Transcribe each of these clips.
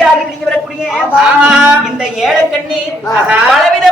குமார்த்தியாக நீங்க வரக்கூடிய. இந்த. பலவித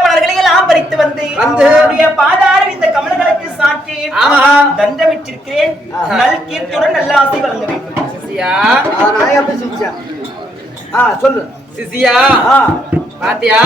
பறித்து வந்து. அவருடைய பாதாரம் இந்த. தண்டமிட்டிருக்கிறேன். நல் கீர்த்தியுடன் நல்ல ஆசை வழங்க வேண்டும். சிசியா. ஆ, நான் எப்படி சிரிச்சேன்? ஆ சொல்லு. சிசியா. பாத்தியா?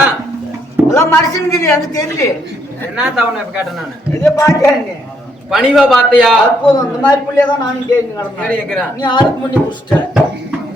எல்லாம் மனுஷனுக்கு எனக்கு தெரியல. என்ன தவணை இப்ப கேட்டேன் நானு? இதே பாக்கேன் பணிவா பாத்தியா? அற்புதம். இந்த மாதிரி பிள்ளைய தான் நானும் கேட்டு நடந்தேன். இருக்கிறேன் நீ ஆளுக்கு முன்னே புடிச்சிட்ட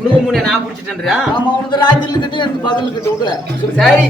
உனக்கு முன்னே நான் புடிச்சிட்டேன்றியா ஆமா உனக்கு ராஜில் கிட்டே எனக்கு பதில் கிட்ட விடு சரி.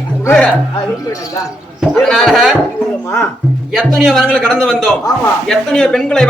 அதனால? எத்தனையோ வரங்களை கடந்து வந்தோம் ஆமா. எத்தனையோ பெண்களை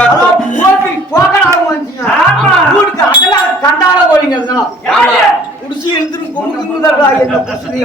கண்டால போறீங்க புடிச்சுது,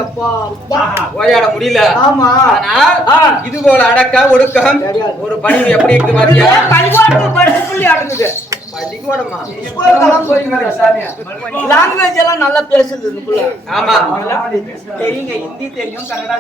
அப்பா, அப்பா. ஓயாட முடியல ஆமா. ஆனால். இது போல அடக்க ஒடுக்கம். ஒரு பணிவு எப்படி இருக்கு பாத்தியா பள்ளிக்கூடமா லாங்குவேஜ் எல்லாம் நல்லா பேசுது தெரியுங்க ஹிந்தி தெரியும் கன்னடா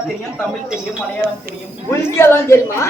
எல்லாம் தெரியுமா?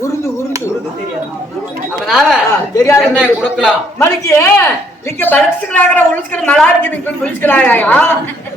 உருது உருது. உருது தெரியாது. அதனால தெரியாதுன்னா கொடுக்கலாம்? மணிக்கு ಲಿಕ್ಕೆ ಬರಕ್ಸ್ಗಳಾಗರ ಉಳಿಸ್ಕೊಂಡು ಮಳಾರಿಗೆ ನಿಂತ್ಕೊಂಡು ಉಳಿಸ್ಕರಾಯ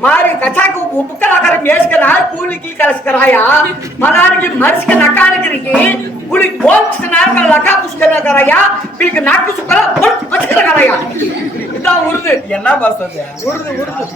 ಮಾರಿ ಕಚಾಕ ಉಪ್ಪುಕ್ಕಲಾಕರ ಮೇಸ್ಕರ ಕೂಲಿ ಕೀ ಕಲಸ್ಕರಾಯ ಮಲಾರಿಗೆ ಮರ್ಸ್ಕ ನಕಾರಕರಿಗೆ నకానికి పులి గోల్స్కనాక లకా పుస్కనగరయా పిలికి నాకు సుకల పచ్చుకనగరయా ఇదా ఉరుదు என்ன பாஸ் அது ఉరుదు ఉరుదు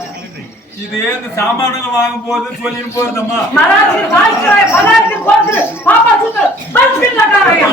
இது ஏது சாமானுங்க வாங்க போகுது சொல்லிட்டு போறதம்மா మలారికి వాల్స్కరాయ మలారికి గోల్స్ పాపా సుత పచ్చుకనగరయా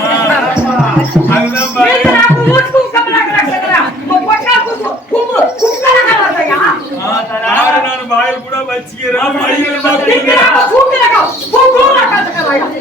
அதுதான் பாரு. మీరు నాకు ఊసుకు కబలాగరసగరా మొక్కకు కుమ్ము కుక్కలగరసయా ஆ, யாரு நான் வாயில் கூட வச்சுக்கிறேன் மடியில தான் கொடுக்கிறேன்.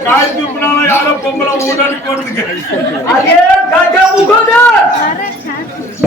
காய் துப்புனாலும் யாரோ பொம்பளை ஊடாடி போட்டுருக்கு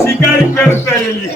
சிக்காரி பெருசா எலி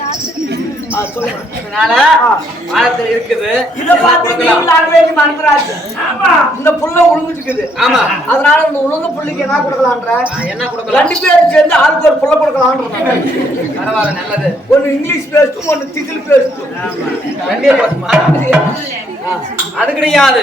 அதனால வாரத்தில் இருக்குது. கொடுக்கலாம் இந்த புள்ள உழுந்துட்டு ஆமா. அதனால இந்த உளுந்த புள்ளிக்கு என்ன கொடுக்கலான்ற என்ன கொடுக்கலாம்? ரெண்டு பேரும் சேர்ந்து ஆளுக்கு ஒரு புள்ள கொடுக்கலான்ற பரவாயில்ல நல்லது. ஒன்னு இங்கிலீஷ் பேசிட்டும் ஒன்னு திகில் பேசிட்டும் ரெண்டே போதுமா அது கிடையாது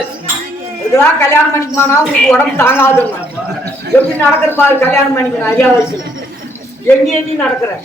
இதெல்லாம் கல்யாணம் பண்ணிக்குமானா உங்களுக்கு உடம்பு தாங்காதுங்க. எப்படி நடக்கிற பாரு கல்யாணம் பண்ணிக்கணும் ஐயா வயசுல எங்க எங்கி நடக்கிறேன்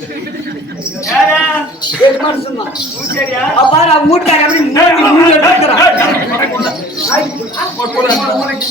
எட்டு மனுஷன் தான் அப்பா நான் மூட்டாங்க எப்படி மூடி மூடி எடுத்துக்கிறேன் உனக்கு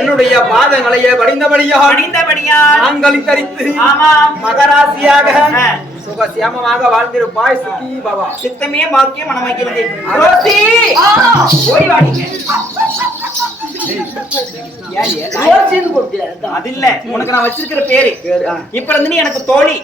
என்னுடைய பாதங்களையே வடிந்தபடியாக தரித்து ஆமா. மகராசியாக. சுகசியாமமாக வாழ்ந்திருப்பாய் சுகி பவா. சித்தமே பாக்கியம் மனமாக்கிறது ரோசி! ஓடி வாடிங்க. அது இல்ல உனக்கு நான் வச்சிருக்கிற பேரு. இப்ப இருந்து நீ எனக்கு தோழி.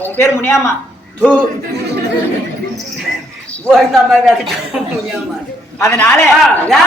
உன் பேர் முனியாமா அதனால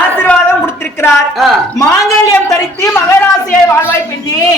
ஆசீர்வாதம் கொடுத்திருக்கிறார். மாங்கல்யம் தரித்து மகராசியை வாழ்வாய் பெண்ணே.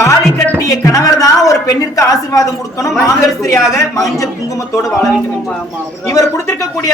தாலி கட்டிய கணவர் தான் ஒரு பெண்ணிற்கு ஆசீர்வாதம் கொடுக்கணும். மாங்கல்ஸ்திரியாக மஞ்சள் குங்குமத்தோடு வாழ வேண்டும். இவர் கொடுத்திருக்கக்கூடிய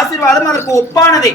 ஆசீர்வாதம் அதற்கு ஒப்பானதே.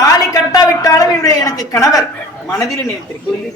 தாலி கட்டாவிட்டாலும் இவருடைய எனக்கு கணவர் மனதில் நினைத்திருக்கிறேன்.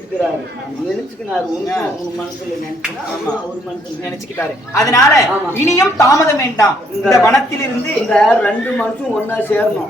நினைச்சுக்கிட்டாரு. அதனால. இனியும் தாமதம் வேண்டாம். இந்த வனத்தில் இருந்து இந்த ரெண்டு மனசும் ஒன்னா சேரணும்.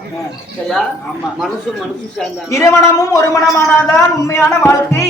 சரியா? ஆமா. மனசு மனசு சேர்ந்தாங்க இருமணமும் ஒரு மனமானாதான் உண்மையான வாழ்க்கை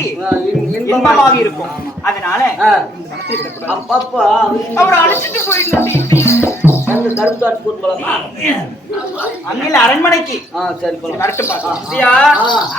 இன்பமாக இருக்கும். அதனால. அப்பப்பா அவரை அழைச்சிட்டு போலாமா? அங்கில அரண்மனைக்கு.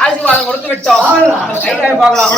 ஆசீர்வாதம் கொடுத்து விட்டோம். பார்க்கலாம்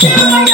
Gracias.